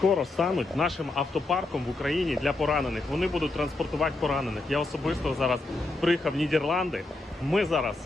скоро стануть нашим автопарком в Україні для поранених. Вони будуть транспортувати поранених. Я особисто зараз приїхав в Нідерланди. Ми зараз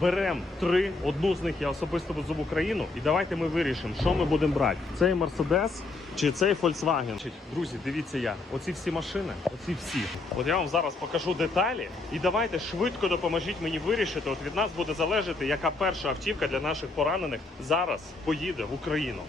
беремо три. Одну з них я особисто везу в Україну. І давайте ми вирішимо, що ми будемо брати: цей Мерседес чи цей Volkswagen. Друзі, дивіться я. Оці всі машини, оці всі. От я вам зараз покажу деталі. І давайте швидко допоможіть мені вирішити. От від нас буде залежати, яка перша автівка для наших поранених зараз поїде в Україну.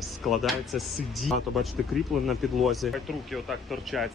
Складається сидіння. То бачите, кріплення на підлозі. Руки отак торчать.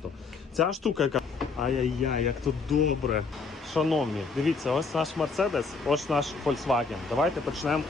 Ця штука, яка ай-яй-яй, як тут добре. Шановні, дивіться, ось наш Мерседес, ось наш Volkswagen. Давайте почнемо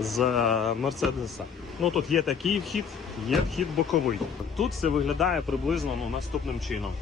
з е, Мерседеса. Ну тут є такий вхід, є вхід боковий. Тут все виглядає приблизно ну, наступним чином.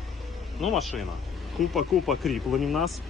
Ну, машина. Купа-купа кріплень у нас.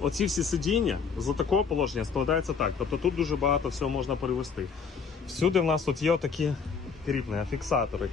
Оці всі сидіння з такого положення складаються так. Тобто тут дуже багато всього можна перевести. Всюди в нас тут є отакі кріплення, фіксатори.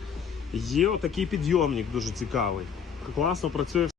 Є отакий підйомник дуже цікавий. Класно працює